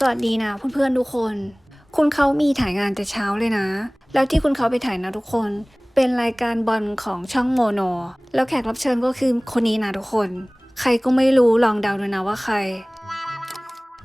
สวัสดีนะเพื่อนๆทุกคน คุณเขามีถ่ายงานแต่เช้าเลยนะ แล้วที่คุณเขาไปถ่ายนะทุกคน เป็นรายการบอลของช่องโมโน แล้วแขกรับเชิญก็คือคนนี้นะทุกคน ใครก็ไม่รู้ลองเดาดูนะว่าใคร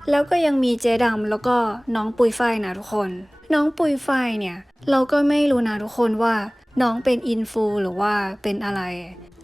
แล้วก็ยังมีเจดำแล้วก็น้องปุยฝ้ายนะทุกคน น้องปุยฝ้ายเนี่ย เราก็ไม่รู้นะทุกคนว่า น้องเป็นอินฟูหรือว่าเป็นอะไร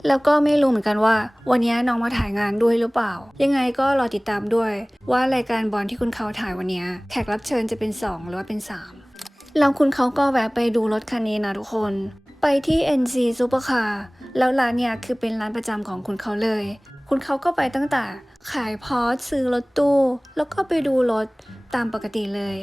แล้วก็ไม่รู้เหมือนกันว่า วันนี้น้องมาถ่ายงานด้วยหรือเปล่า ยังไงก็รอติดตามด้วย ว่ารายการบอลที่คุณเขาถ่ายวันนี้แขกรับเชิญจะเป็น 2 หรือว่าเป็น 3 แล้วคุณเขาก็แวะไปดูรถคันนี้นะทุกคน ไปที่ NC Supercar แล้วร้านเนี่ยคือเป็นร้านประจำของคุณเขาเลย คุณเขาก็ไปตั้งแต่ขายพอร์ตซื้อรถตู้ แล้วก็ไปดูรถตามปกติเลย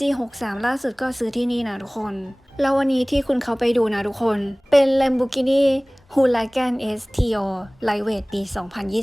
G63 ล่าสุดก็ซื้อที่นี่นะทุกคน แล้ววันนี้ที่คุณเขาไปดูนะทุกคน เป็น Lamborghini Huracan STO Lightweight ปี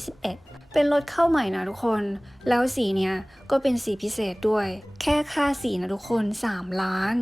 2021 เป็นรถเข้าใหม่นะทุกคน แล้วสีเนี้ยก็เป็นสีพิเศษด้วย แค่ค่าสีนะทุกคน 3 ล้าน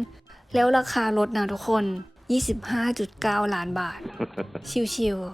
แล้วราคารถนะทุกคน 25.9 ล้านบาท ชิวๆ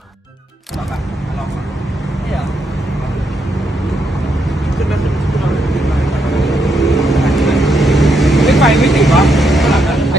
ไม่ไฟไม่ติดวะ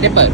ไม่ได้เปิด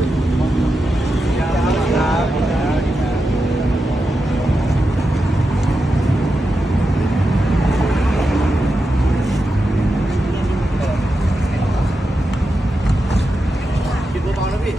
ปิดเบาๆนะพี่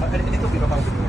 อันนี้อันนี้ต้องปิดเบาๆ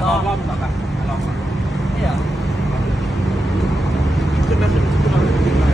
ลองรอบหน่อยป่ะลองนี่เหรอขึ้นมาขึ้นขึ้นมาขึ้นมา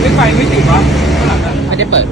ไม่ไฟไม่ติดวะ ไม่ได้เปิด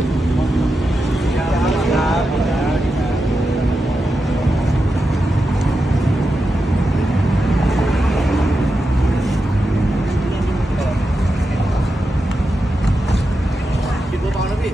ปิดเบาๆนะพี่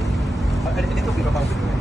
อันนี้อันนี้ต้องปิดเบาๆ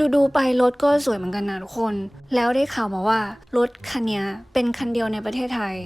ดูดูๆไปรถก็สวยเหมือนกันนะทุกคน แล้วได้ข่าวมาว่ารถคันเนี้ยเป็นคันเดียวในประเทศไทย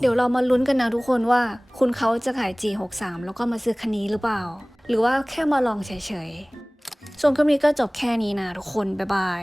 เดี๋ยวเรามาลุ้นกันนะทุกคนว่า คุณเขาจะขาย G63 แล้วก็มาซื้อคันนี้หรือเปล่า หรือว่าแค่มาลองเฉยๆ ส่วนคลิปนี้ก็จบแค่นี้นะทุกคน บ๊ายบาย